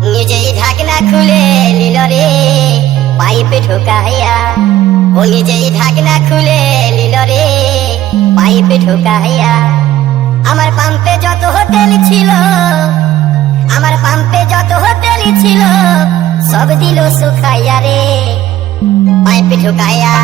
নিজেই ঢাকনা খুলে নিল রে, পাইপে ঢোকাইয়া। ও নিজেই ঢাকনা খুলে নিল রে, পাইপে ঢোকাইয়া। আমার পাম্পে যত হোটেল ছিল, আমার পাম্পে যত হোটেল ছিল, সব দিল শুকাইয়া রে, পাইপে ঢোকাইয়া।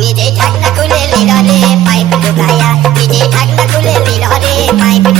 নিজেই ঢাকনা খুলে নিল রে, পাইপে ঢোকাইয়া। নিজেই ঢাকনা খুলে নিল রে, পাইপে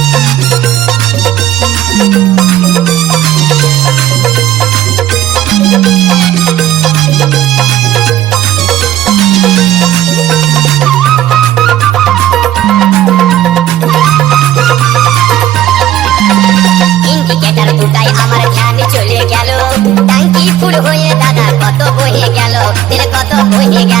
তো ভুলে গেল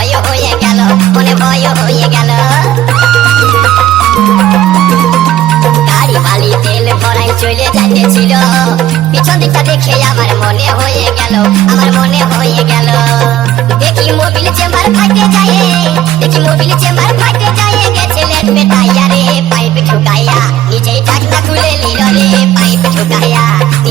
哎呦